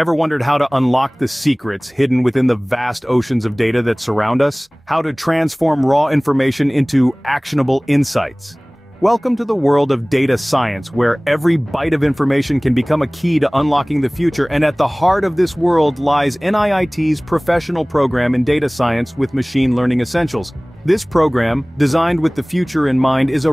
Ever wondered how to unlock the secrets hidden within the vast oceans of data that surround us? How to transform raw information into actionable insights? Welcome to the world of data science where every byte of information can become a key to unlocking the future and at the heart of this world lies NIIT's professional program in data science with machine learning essentials. This program, designed with the future in mind, is a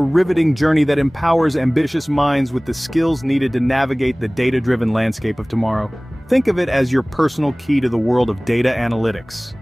riveting journey that empowers ambitious minds with the skills needed to navigate the data-driven landscape of tomorrow. Think of it as your personal key to the world of data analytics.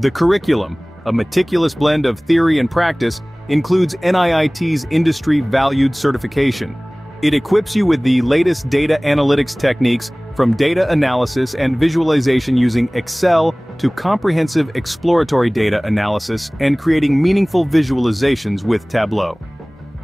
The curriculum, a meticulous blend of theory and practice, includes NIIT's industry-valued certification. It equips you with the latest data analytics techniques from data analysis and visualization using Excel to comprehensive exploratory data analysis and creating meaningful visualizations with Tableau.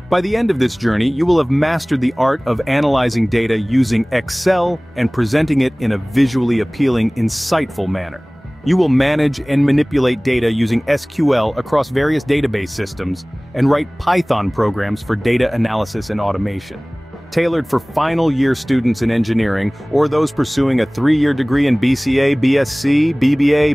By the end of this journey, you will have mastered the art of analyzing data using Excel and presenting it in a visually appealing, insightful manner. You will manage and manipulate data using SQL across various database systems and write Python programs for data analysis and automation. Tailored for final year students in engineering or those pursuing a three-year degree in BCA, BSc, BBA,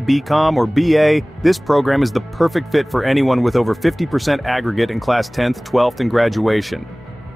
BCom, or BA, this program is the perfect fit for anyone with over 50% aggregate in class 10th, 12th, and graduation.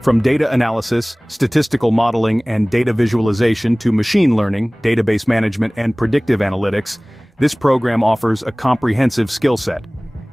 From data analysis, statistical modeling, and data visualization to machine learning, database management, and predictive analytics, this program offers a comprehensive skill set.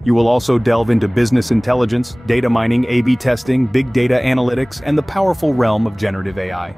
You will also delve into business intelligence, data mining, A-B testing, big data analytics, and the powerful realm of generative AI.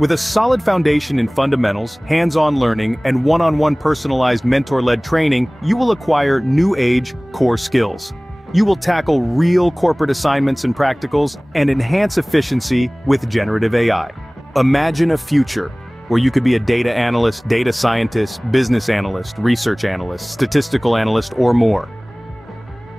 With a solid foundation in fundamentals, hands-on learning, and one-on-one personalized mentor-led training, you will acquire new-age core skills. You will tackle real corporate assignments and practicals and enhance efficiency with generative AI. Imagine a future where you could be a data analyst, data scientist, business analyst, research analyst, statistical analyst, or more.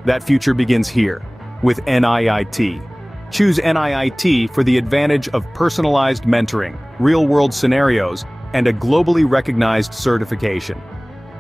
That future begins here, with NIIT. Choose NIIT for the advantage of personalized mentoring, real-world scenarios, and a globally recognized certification.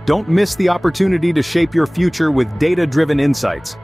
Don't miss the opportunity to shape your future with data-driven insights.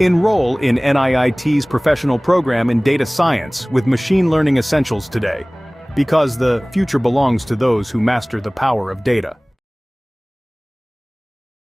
Enroll in NIIT's professional program in data science with machine learning essentials today because the future belongs to those who master the power of data.